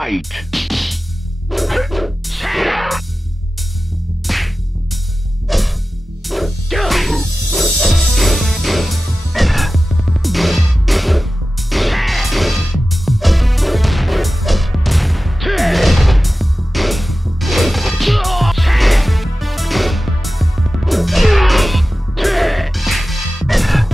Fight!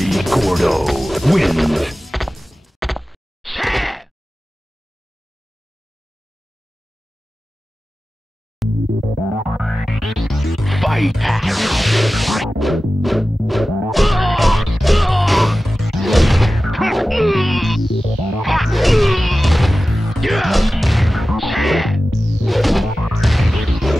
Eddy Gordo wins.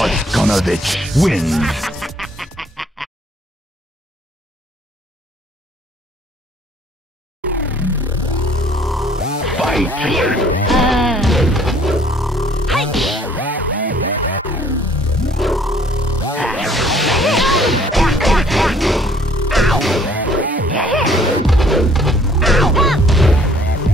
Bosconovitch wins.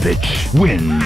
Bosconovitch wins.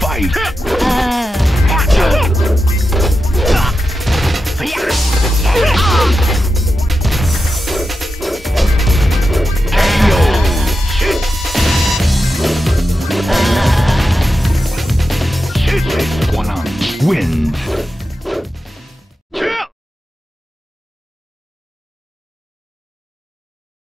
Fight! On wins.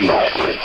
Fight!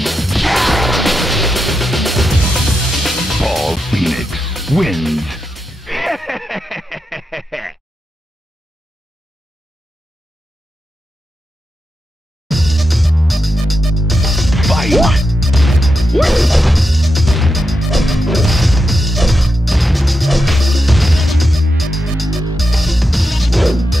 Forest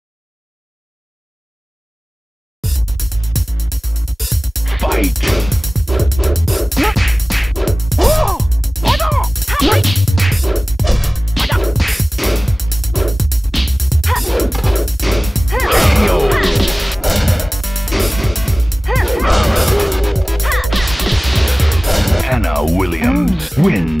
Anna Williams wins.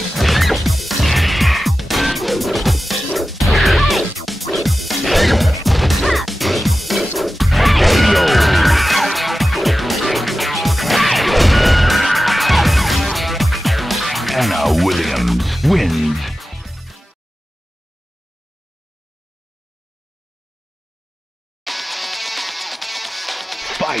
Fight!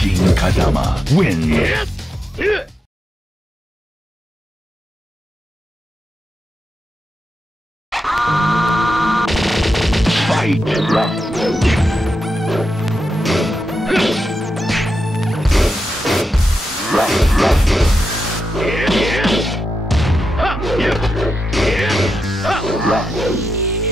Jin Kazama wins.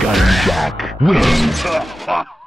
Gun Jack wins.